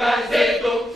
Gazeta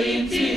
Saint